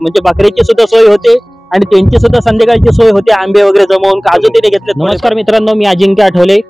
म्हणजे बकरीची सुद्धा सोय होते आणि त्यांची सुद्धा संध्याकाळची सोय होते आंबे वगैरे जमवून काजू तिने घेतले नमस्कार मित्रांनो मी अजिंक्य आठवले.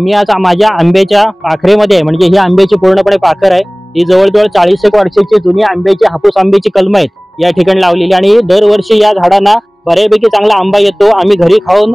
मी आज माझ्या आंब्याच्या पाखरेमध्ये आहे म्हणजे ही आंब्याची पूर्णपणे पाखर आहे. ही जवळजवळ चाळीस एक वर्षाची जुनी आंब्याची हापूस आंब्याची कलम आहेत. या ठिकाणी लावलेली आणि दरवर्षी या झाडांना बऱ्यापैकी चांगला आंबा येतो. आम्ही घरी खाऊन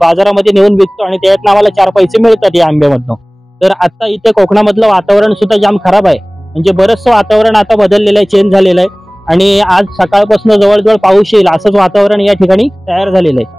बाजारामध्ये नेऊन विकतो आणि त्यातनं आम्हाला चार पैसे मिळतात या आंब्यामधनं. तर आता इथे कोकणामधलं वातावरण सुद्धा जाम खराब आहे. म्हणजे बरंचसं वातावरण आता बदललेलं आहे चेंज झालेलं आहे. आणि आज सकाळपासून जवळजवळ पाऊस येईल असंच वातावरण या ठिकाणी तयार झालेलं आहे.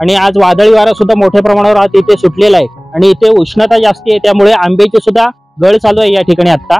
आणि आज वादळी वारा सुद्धा मोठ्या प्रमाणावर आज इथे सुटलेला आहे. आणि इथे उष्णता जास्ती आहे त्यामुळे आंब्याची सुद्धा गळ चालू आहे या ठिकाणी आता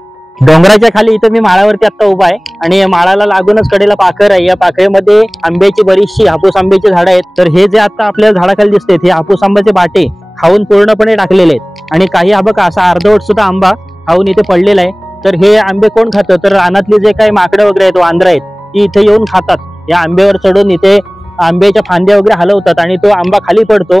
डोंगराच्या खाली इथं मी माळावरती आता उभा आहे. आणि माळाला लागूनच कडेला पाखर आहे. या पाखरेमध्ये आंब्याची बरीचशी हापूस आंब्याची झाडं आहेत. तर हे जे आता आपल्याला झाडाखाली दिसते हे हापूस आंब्याचे बाटे खाऊन पूर्णपणे टाकलेले आहेत. आणि काही हा बघा असा अर्धवट सुद्धा आंबा खाऊन इथे पडलेला आहे. तर हे आंबे कोण खातं? तर रानातले जे काही माकडं वगैरे आहेत वांद्र आहेत ती इथे येऊन खातात. या आंब्यावर चढून इथे आंब्याच्या फांद्या वगैरे हलवतात आणि तो आंबा खाली पडतो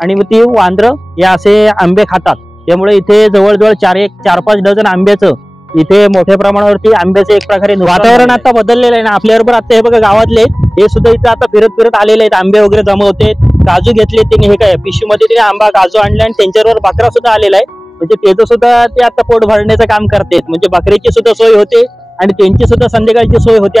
आणि मग ती वांद्र या असे आंबे खातात. त्यामुळे इथे जवळजवळ चार एक चार पाच डझन आंब्याचं इथे मोठ्या प्रमाणावरती आंब्याचं एक प्रकारे वातावरण आता बदललेलं आहे ना आपल्याबरोबर आता हे बघा गावातले हे सुद्धा इथे आता फिरत फिरत आलेले आहेत. आंबे वगैरे जमवते काजू घेतले त्यांनी हे काय पिशवीमध्ये तिने आंबा काजू आणले आणि त्यांच्याबरोबर बकरा सुद्धा आलेला आहे म्हणजे त्याचं सुद्धा ते आता पोट भरण्याचं काम करतात. म्हणजे बकरीची सुद्धा सोय होते आणि त्यांची सुद्धा संध्याकाळची सोय होते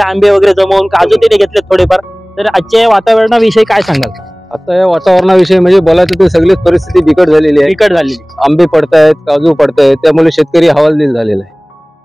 आंबे वगैरे जमवून काजू तिने घेतले थोडेफार. तर आजच्या या वातावरणाविषयी काय सांगाल? आता या वातावरणाविषयी म्हणजे बोलायचं तर सगळीच परिस्थिती बिकट झालेली आहे. बिकट झालेली. आंबे पडतायत काजू पडतायत त्यामुळे शेतकरी हवालदिल झालेला आहे.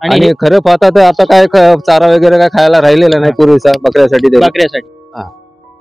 आणि खरं पाहता तर आता काय चारा वगैरे काय खायला राहिलेला नाही पूर्वीचा बकऱ्यासाठी. बकऱ्यासाठी.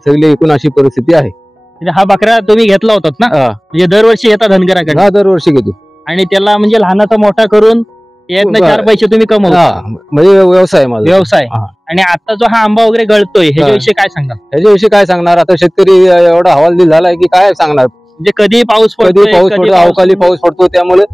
सगळी एकूण अशी परिस्थिती आहे. म्हणजे हा बकरा तुम्ही घेतला होतात ना. म्हणजे दरवर्षी येतात धनगराकडे हा दरवर्षी घेतो. आणि त्याला म्हणजे लहानाचा मोठा करून यातनं. चार पैसे तुम्ही कमवता. हा म्हणजे व्यवसाय माझा. व्यवसाय. हा. आणि आता जो हा आंबा वगैरे गळतोय ह्याच्याविषयी काय सांगाल? ह्याच्याविषयी काय सांगणार? आता शेतकरी एवढा हवालदिल झालाय की काय सांगणार? म्हणजे कधी पाऊस कधी पडतोय पाऊस पडतो अवकाळी पाऊस पडतो त्यामुळे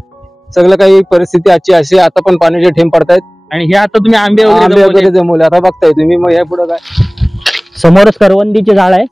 सगळं काही परिस्थिती आजची अशी आहे. आता पण पाण्याचे ठेंब पडतायत. आणि हे आता तुम्ही आंबे आंबे वगैरे वगैरे जमवले. जमवले आता बघताय तुम्ही मग या पुढे काय? समोरच करवंदीचे झाड आहे.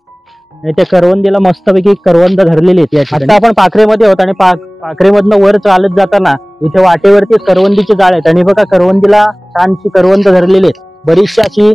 आणि त्या करवंदीला मस्तपैकी करवंद धरलेली आहेत या ठिकाणी. आता आपण पाखरेमध्ये आहोत आणि पाख- पाखरेमधनं वर चालत जाताना इथे वाटेवरती करवंदीचे झाड आहेत. आणि बघा करवंदीला छानशी करवंद धरलेली आहेत. बरीचशी अशी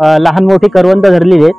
लहान मोठी करवंद धरलेली आहेत.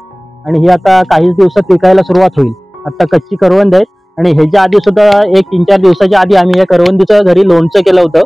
आणि ही आता काहीच दिवसात विकायला सुरुवात होईल. आता कच्ची करवंद आहेत. आणि ह्याच्या आधी सुद्धा एक तीन चार दिवसाच्या आधी आम्ही या करवंदीचं घरी लोणचं केलं होतं.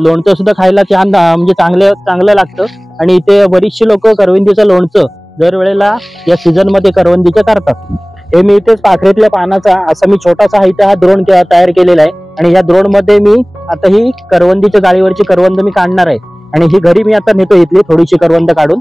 लोणचं सुद्धा खायला छान म्हणजे चांगलं चांगलं लागतं. आणि इथे बरीचशी लोक करवंदीचं लोणचं दरवेळेला या सीझनमध्ये करवंदीचे करतात. हे मी इथेच पाखरेतल्या पानाचा असा मी छोटासा इथे हा द्रोण तयार केलेला आहे. आणि या द्रोणमध्ये मी आता ही करवंदीच्या जाळीवरची करवंद मी काढणार आहे. आणि ही घरी मी आता नेतो इथली थोडीशी करवंद काढून.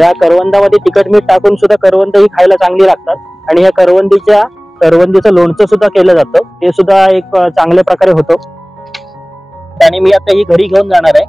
या करवंदामध्ये तिखट मीठ टाकून सुद्धा करवंद ही खायला चांगली लागतात. आणि या करवंदीच्या करवंदीचं लोणचं सुद्धा केलं जातं. ते सुद्धा एक चांगल्या प्रकारे होतं. आणि मी आता ही घरी घेऊन जाणार आहे.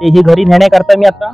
ते ही घरी नेण्याकरता मी आता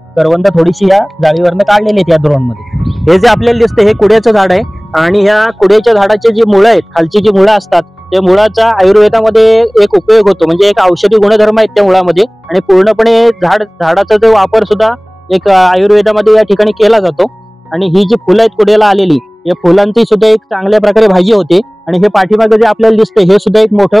करवंद थोडीशी या जाळीवरनं काढलेली आहेत या द्रोणमध्ये हे जे आपल्याला दिसते हे कुड्याचं झाड आहे. आणि ह्या कुड्याच्या झाडाचे जी मुळं आहेत खालची जी मुळं असतात त्या मुळाचा आयुर्वेदामध्ये एक उपयोग होतो. म्हणजे एक औषधी गुणधर्म आहेत त्या मुळामध्ये. आणि पूर्णपणे झाड झाडाचा जो वापर सुद्धा एक आयुर्वेदामध्ये या ठिकाणी केला जातो. आणि ही जी फुलं आहेत कुड्याला आलेली या फुलांची सुद्धा एक चांगल्या प्रकारे भाजी होते. आणि हे पाठीमागे जे आपल्याला दिसते हे सुद्धा एक मोठं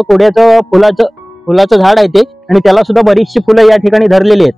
कुड्याचं फुलाचं फुलाचं झाड आहे ते आणि त्याला सुद्धा बरीचशी फुलं या ठिकाणी धरलेली आहेत.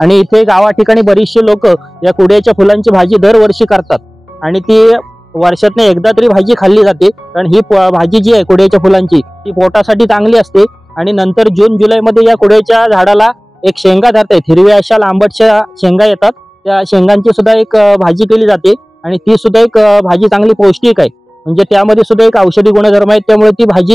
आणि इथे गावा ठिकाणी बरीचशी लोक या कुड्याच्या फुलांची भाजी दरवर्षी करतात. आणि ती वर्षातनं एकदा तरी भाजी खाल्ली जाते कारण ही प- भाजी जी आहे कुड्याच्या फुलांची ती पोटासाठी चांगली असते. आणि नंतर जून जुलैमध्ये या कुड्याच्या झाडाला एक शेंगा धरतायत. हिरव्या अशा लांबटच्या शेंगा येतात. त्या शेंगांची सुद्धा एक भाजी केली जाते. आणि ती सुद्धा एक भाजी चांगली पौष्टिक आहे. म्हणजे त्यामध्ये सुद्धा एक औषधी गुणधर्म आहे त्यामुळे ती भाजी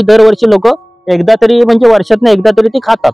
दरवर्षी लोक एकदा तरी म्हणजे वर्षातनं एकदा तरी ती खातात.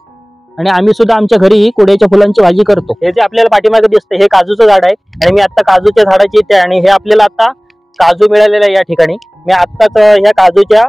आणि आम्ही सुद्धा आमच्या घरी कुड्याच्या फुलांची भाजी करतो. हे जे आपल्याला पाठीमागे दिसतं हे काजूचं झाड आहे. आणि मी आता काजूच्या झाडाची इथे आणि हे आपल्याला आता काजू मिळालेलं आहे या ठिकाणी. मी आत्ताच ह्या काजूच्या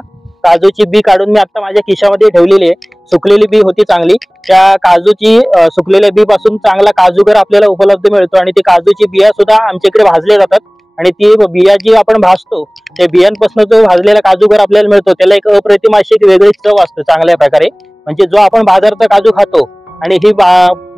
काजूची बी काढून मी आता माझ्या खिशामध्ये ठेवलेली आहे. सुकलेली बी होती चांगली. त्या काजूची सुकलेल्या बी पासून चांगला काजूगर आपल्याला उपलब्ध मिळतो आणि ती काजूची बिया सुद्धा आमच्या इकडे भाजल्या जातात. आणि ती बिया जी आपण भाजतो त्या बियांपासून जो भाजलेला काजूगर आपल्याला मिळतो त्याला एक अप्रतिम अशी एक वेगळी चव असते चांगल्या प्रकारे. म्हणजे जो आपण बाजारचा काजू खातो आणि ही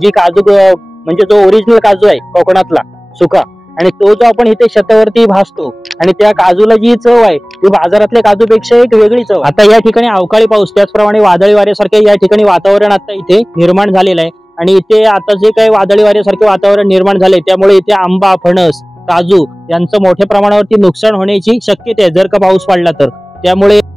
जी काजू म्हणजे जो ओरिजिनल काजू आहे कोकणातला सुका आणि तो जो आपण इथे शेतावरती भासतो आणि त्या काजूला जी चव आहे ती बाजारातल्या काजूपेक्षा एक वेगळी चव आता या ठिकाणी अवकाळी पाऊस त्याचप्रमाणे वादळी वाऱ्यासारखे या ठिकाणी वातावरण आता इथे निर्माण झालेलं आहे. आणि इथे आता जे काही वादळी वाऱ्यासारखे वातावरण निर्माण झाले त्यामुळे इथे आंबा फणस काजू यांचं मोठ्या प्रमाणावरती नुकसान होण्याची शक्यता आहे. जर का पाऊस पडला तर. त्यामुळे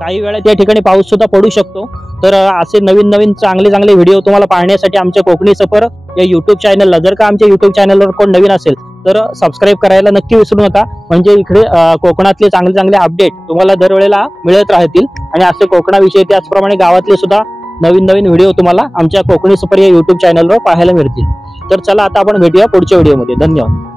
काही वेळा त्या ठिकाणी पाऊस सुद्धा पडू शकतो. तर असे नवीन नवीन चांगले चांगले व्हिडिओ तुम्हाला पाहण्यासाठी आमच्या कोकणी सफर या युट्यूब चॅनलला जर का आमच्या युट्यूब चॅनलवर कोण नवीन असेल तर सबस्क्राईब करायला नक्की विसरू नका. म्हणजे इकडे कोकणातले चांगले चांगले अपडेट तुम्हाला दरवेळेला मिळत राहतील. आणि असे कोकणाविषयी त्याचप्रमाणे गावातले सुद्धा नवीन नवीन व्हिडिओ तुम्हाला आमच्या कोकणी सफर या युट्यूब चॅनलवर पाहायला मिळतील. तर चला आता आपण भेटूया पुढच्या व्हिडिओमध्ये धन्यवाद.